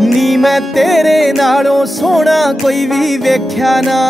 ਨੀ ਮੈਂ ਤੇਰੇ ਨਾਲੋਂ ਸੋਹਣਾ ਕੋਈ ਵੀ ਵੇਖਿਆ ਨਾ।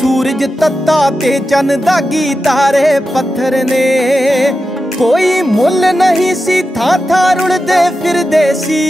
ਸੂਰਜ ਤੱਤਾ ਤੇ ਚੰਨ ਦਾਗੀ ਤਾਰੇ ਪੱਥਰ ਨੇ। ਕੋਈ ਮੁੱਲ ਨਹੀਂ ਸੀ, ਥਾਂ ਥਾਂ ਰੁਲਦੇ ਫਿਰਦੇ ਸੀ।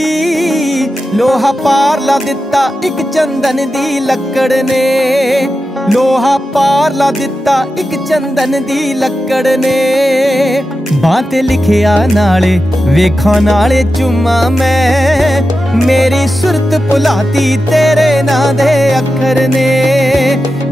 ਲੋਹਾ ਪਾਰ ਲਾ ਦਿੱਤਾ ਇੱਕ ਚੰਦਨ ਦੀ ਲੱਕੜ ਨੇ। ਲੋਹਾ ਪਾਰ ਲਾ ਦਿੱਤਾ ਇੱਕ ਚੰਦਨ ਦੀ ਲੱਕੜ ਨੇ। ਬਾਹ ਤੇ ਲਿਖਿਆ ਨਾਲੇ, ਵੇਖਾਂ ਨਾਲੇ ਚੁੰਮਾ ਮੈਂ। ਮੇਰੀ ਸੁਰਤ ਭੁਲਾਤੀ ਤੇਰੇ ਨਾਂ ਦੇ ਅੱਖਰ ਨੇ।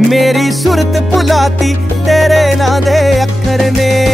ਮੇਰੀ ਸੁਰਤ ਭੁਲਾਤੀ ਤੇਰੇ ਨਾਂ ਦੇ ਅੱਖਰ ਨੇ।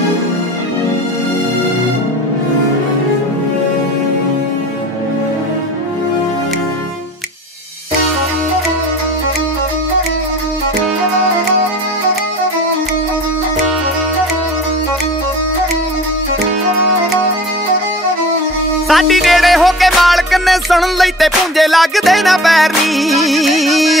ਸਾਡੀ ਨੇੜੇ ਹੋ ਕੇ ਮਾਲਕ ਨੇ ਸੁਣ ਲਈ ਤੇ ਪੁੰਜੇ ਲੱਗਦੇ ਨਾ ਪੈਰਨੀ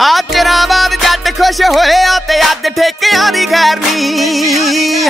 ਆ ਤੇਰਾ ਬਾਦ ਜੱਟ ਖੁਸ਼ ਹੋਇਆ ਤੇ ਅੱਜ ਠੇਕਿਆਂ ਦੀ ਖੈਰਨੀ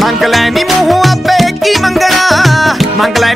ਮੰਗ ਲੈਣੀ ਮੂੰਹੋਂ ਆਪੇ ਕੀ ਮੰਗਣਾ। ਮੰਗ ਲੈ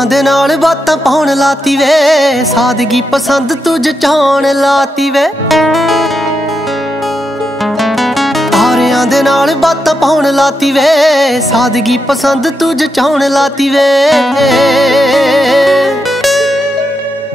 ਤਾਰਿਆਂ ਦੇ ਨਾਲ ਬਾਤਾਂ ਪਾਉਣ ਲਾਤੀ ਵੇ। ਸਾਦਗੀ ਪਸੰਦ ਤੂੰ ਜਚਾਉਣ ਲਾਤੀ ਵੇ। ਤਾਰਿਆਂ ਦੇ ਨਾਲ ਬਾਤਾਂ ਪਾਉਣ ਲਾਤੀ ਵੇ। ਸਾਦਗੀ ਪਸੰਦ ਤੂੰ ਜਚਾਉਣ ਲਾਤੀ ਵੇ।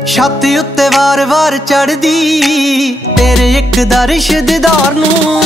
ਛੱਤ ਉੱਤੇ ਵਾਰ-ਵਾਰ ਚੜਦੀ ਤੇਰੇ ਇੱਕ ਦਾ ਰਿਸ਼ਤੇਦਾਰ ਨੂੰ।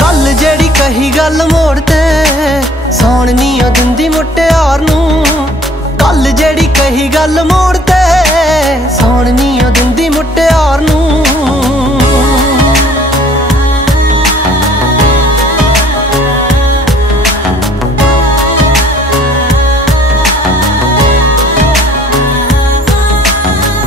ਕੱਲ ਜਿਹੜੀ ਕਹੀ ਗੱਲ ਮੋੜ ਤੇ ਸੌਣ ਨਹੀਂ ਉਹ ਦਿੰਦੀ ਮੁਟਿਆਰ ਜਿਹੜੀ ਗੱਲ ਮੋੜ ਤੇ ਸੌਣ ਨਹੀਂ ਉਹ ਦਿੰਦੀ ਮੁਟਿਆਰ ਨੂੰ।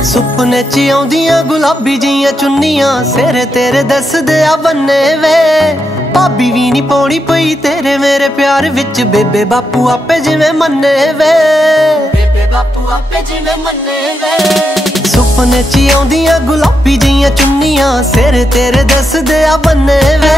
ਸੁਪਨੇ ਚ ਆਉਂਦੀਆਂ ਗੁਲਾਬੀ ਜੀਆਂ ਚੁੰਨੀਆਂ ਸਿਰ ਤੇਰੇ ਦੱਸਦੇ ਆ ਬੰਨੇ ਵੇ। ਭਾਬੀ ਵੀ ਨਹੀਂ ਪਾਉਣੀ ਪਈ, ਤੇਰੇ ਮੇਰੇ ਪਿਆਰ ਵਿੱਚ ਬੇਬੇ ਬਾਪੂ ਆਪੇ ਜਿਵੇਂ ਮੰਨੇ ਵੇ। ਬਾਪੂ ਆਪੇ ਜਿਵੇਂ ਮੰਨੇ ਸੁਪਨੇ ਚ ਆਉਂਦੀਆਂ ਗੁਲਾਬੀ ਜੀਆਂ ਚੁੰਨੀਆਂ, ਸਿਰ ਤੇਰੇ ਦੱਸਦੇ ਆ ਬੰਨੇ ਵੇ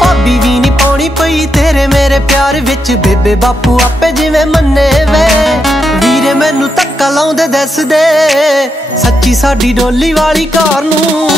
ਭਾਬੀ ਵੀ ਨਹੀਂ ਪਾਉਣੀ ਪਈ ਤੇਰੇ ਮੇਰੇ ਪਿਆਰ ਵਿੱਚ। ਬੇਬੇ ਬਾਪੂ ਆਪੇ ਜਿਵੇਂ ਮੰਨੇ ਵੇ ਵੀਰੇ ਮੈਨੂੰ ਧੱਕਾ ਲਾਉਂਦੇ ਦੱਸਦੇ, ਸੱਚੀ ਸਾਡੀ ਡੋਲੀ ਵਾਲੀ ਕਾਰ ਨੂੰ।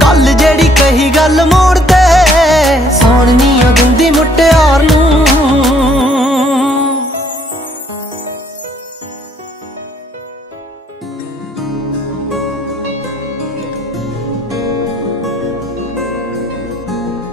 ਕੱਲ ਜਿਹੜੀ ਕਹੀ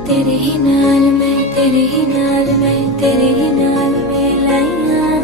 ਤੇਰੇ ਹੀ ਨਾਲ ਮੈਂ ਤੇਰੇ ਹੀ ਨਾਲ ਮੈਂ ਤੇਰੇ ਹੀ ਨਾਲ ਮੈਂ ਲਾਈਆਂ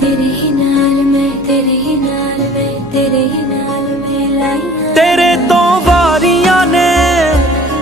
ਤੇਰੇ ਹੀ ਨਾਲ ਮੈਂ ਤੇਰੇ ਹੀ ਨਾਲ ਮੈਂ ਤੇਰੇ ਹੀ ਨਾਲ ਮੈਂ ਲਾਈਆਂ ਤੇਰੇ ਤੋਂ ਵਾਰੀਆਂ ਨੇ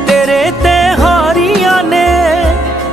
ਤੇਰੇ ਤੇ ਹਾਰੀਆਂ ਨੇ।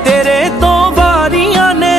ਤੇਰੇ ਤੋਂ ਵਾਰੀਆਂ ਨੇ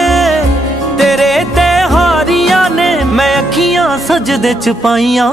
ਤੇਰੇ ਤੇ ਹਾਰੀਆਂ ਨੇ। ਮੈਂ ਅੱਖੀਆਂ ਸਜਦੇ ਚ ਪਾਈਆਂ।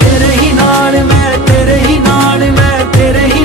ਤੇਰੇ ਹੀ ਨਾਲ ਮੈਂ ਤੇਰੇ ਹੀ ਨਾਲ ਮੈਂ ਤੇਰੇ ਹੀ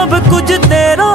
ਸਭ ਕੁਝ ਤੇਰਾ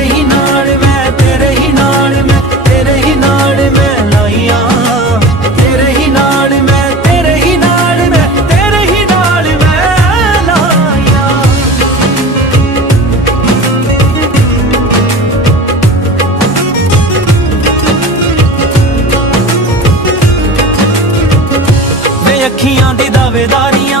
ਅੱਖੀਆਂ ਦੀ ਦਾਵੇਦਾਰੀਆਂ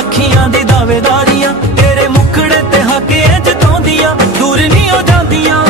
ਅੱਖੀਆਂ ਦੀ ਦਾਵੇਦਾਰੀਆਂ ਤੇਰੇ ਮੁਖੜੇ ਤੇ ਹੱਕੇ ਜਤਾਉਂਦੀਆਂ ਦੂਰ ਨਹੀਂ ਹੋ ਜਾਂਦੀਆਂ।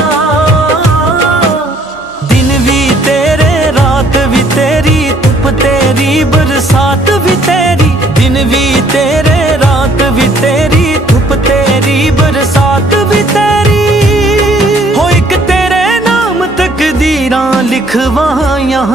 ਦਿਨ ਵੀ ਤੇਰੇ, ਰਾਤ ਵੀ ਤੇਰੀ, ਧੁੱਪ ਤੇਰੀ, ਬਰਸਾਤ ਵੀ ਤੇਰੀ। ਦਿਨ ਵੀ ਤੇਰੇ, ਰਾਤ ਵੀ ਤੇਰੀ, ਧੁੱਪ ਤੇਰੀ, ਬਰਸਾਤ ਵੀ ਤੇਰੀ। ਹੋ ਇੱਕ ਤੇਰੇ ਨਾਮ ਤਕਦੀਰਾਂ ਲਿਖਵਾਈਆਂ।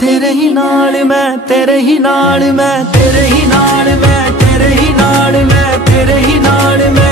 ਤੇਰੇ ਹੀ ਨਾਲ ਮੈਂ, ਤੇਰੇ ਹੀ ਨਾਲ ਮੈਂ, ਤੇਰੇ ਹੀ ਨਾਲ ਮੈਂ, ਤੇਰੇ ਹੀ ਨਾਲ ਮੈਂ, ਤੇਰੇ ਹੀ ਨਾਲ ਮੈਂ।